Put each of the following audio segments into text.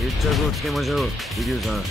一着をつけましょう。飛龍さん。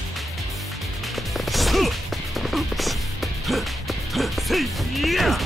せいや！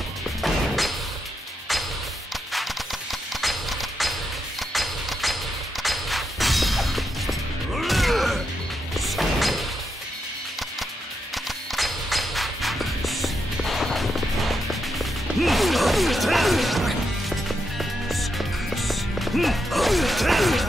う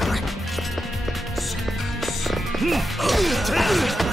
んハハハハ!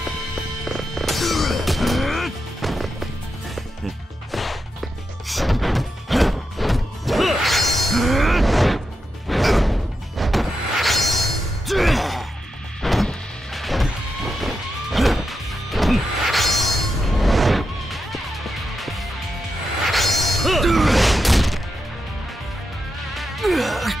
Ugh.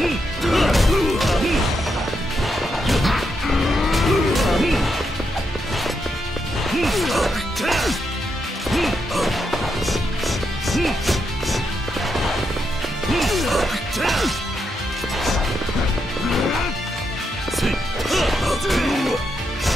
Hmm.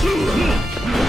Uh -huh.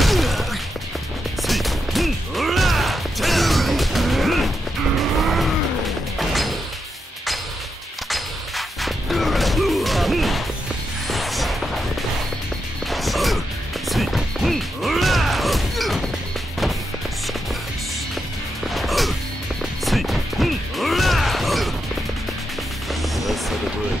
for the word.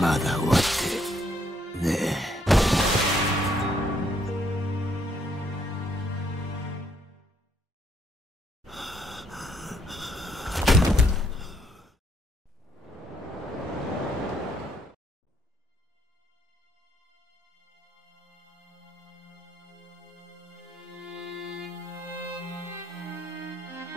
まだ終わ